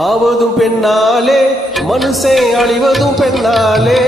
ஆவதும் பெண்ணாலே மனுஷன் அழிவதும் பெண்ணாலே.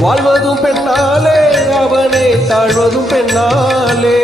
வாழ்வதும் பெண்ணாலே அவனை தாழ்வதும் பெண்ணாலே.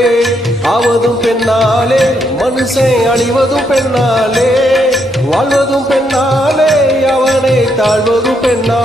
ஆவதும் பெண்ணாலே மனுஷன் அழிவதும் பெண்ணாலே. வாழ்வதும் பெண்ணாலே அவனை தாழ்வதும் பெண்ணா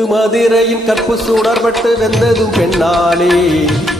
தெற்கு மதுரையின் கற்பு சூடர்பட்டு வெந்ததும் பெண்ணாலே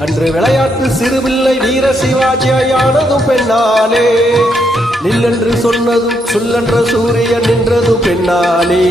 அன்று விளையாட்டு சிறுபிள்ளை வீர சிவாஜியானதும் பெண்ணாலே நில்லென்று சொன்னதும் சொல்லென்ற சூரியன் நின்றதும் பெண்ணாலே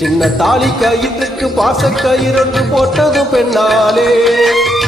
சின்ன தாலி கயிற்றுக்கு பாச கயிறொன்று போட்டதும் பெண்ணாலே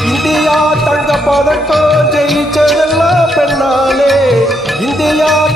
இந்தியா தங்க பதக்கம் ஜெயிச்சதெல்லாம் பெண்ணா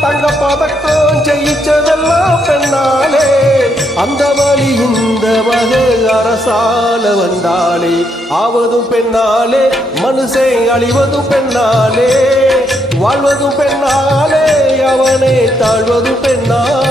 தங்க பதக்கம் ஜெயிச்சதெல்லாம் பெண்ணாலே. அந்த வழி இந்த வகை அரசால வந்தாலே. ஆவதும் பெண்ணாலே மனுஷன் அழிவதும் பெண்ணாலே. வாழ்வதும் பெண்ணாலே அவனை தாழ்வதும் பெண்ணாலே.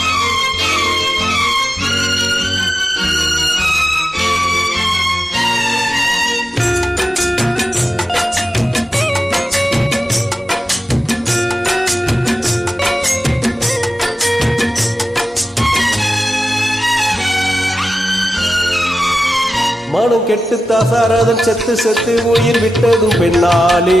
மனம் கெட்டு தாசாராதன் செத்து செத்து உயிர் விட்டதும் பெண்ணாலே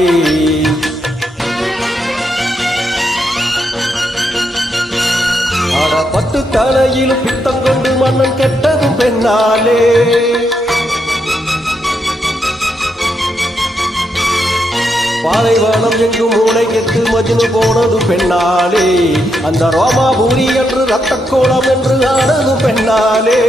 ஆனா பட்டு தலையிலும் பித்தம் கொண்டு மனம் கெட்டதும் பெண்ணாலே பாலைவனம் எங்கும் மூளை கெட்டு மஜ்னு போனது பெண்ணாலே அந்த ரோமாபூரி என்று ரத்த கோலம் என்று ஆனது பெண்ணாலே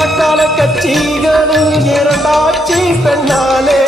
இந்த கால கட்சிகளும் இரண்டாட்சி பெண்ணாலே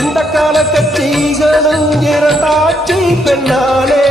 இந்த கால கட்சிகளும் இரண்டாட்சி பெண்ணாலே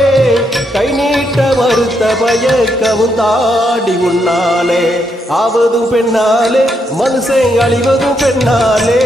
கை நீட்ட மறுத்த பய கவுந்தாடி உன்னாலே ஆவதும் பெண்ணாலே மனுஷன் அழிவதும் பெண்ணாலே.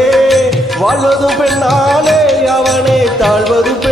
வாழ்வதும் பெண்ணாலே அவனே தாழ்வதும் பெண்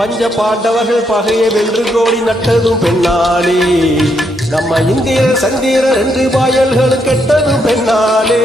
பஞ்ச பாண்டவர்கள் பகையை வென்று கோடி நட்டதும் பெண்ணாலே நம்ம இந்திய சந்திரர் என்று பாயல்கள் கெட்டதும் பெண்ணாலே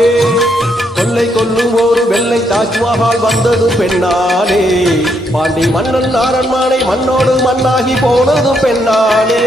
கொள்ளை கொல்லும் ஒரு வெள்ளை தாஜ்மஹால் வந்ததும் பெண்ணாலே பாண்டி மன்னன் அரண்மனை மண்ணோடு மண்ணாகி போனதும் பெண்ணாலே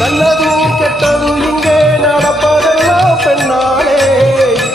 நல்லதும் கெட்டதும் இங்கே நடப்பதெல்லாம் பெண்ணாலே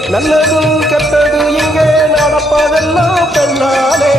நல்லதும் கெட்டது இங்கே நடப்பதெல்லாம் பெண்ணாலே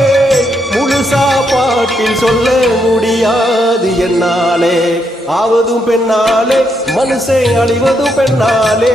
பாட்டில் சொல்ல முடியாது என்னாலே. ஆவதும் பெண்ணாலே மனுஷன் அழிவதும் பெண்ணாலே.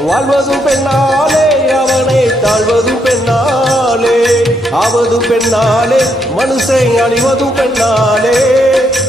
வாழ்வதும் பெண்ணாலே அவனை தாழ்வதும் பெண்ணாலே. ஆவதும் பெண்ணாலே மனுஷன் அழிவதும் பெண்ணாலே.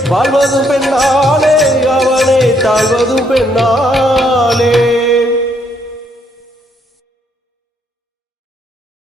வாழ்வதும் பெண்ணாலே அவனை தாழ்வதும் பெண்ணாலே.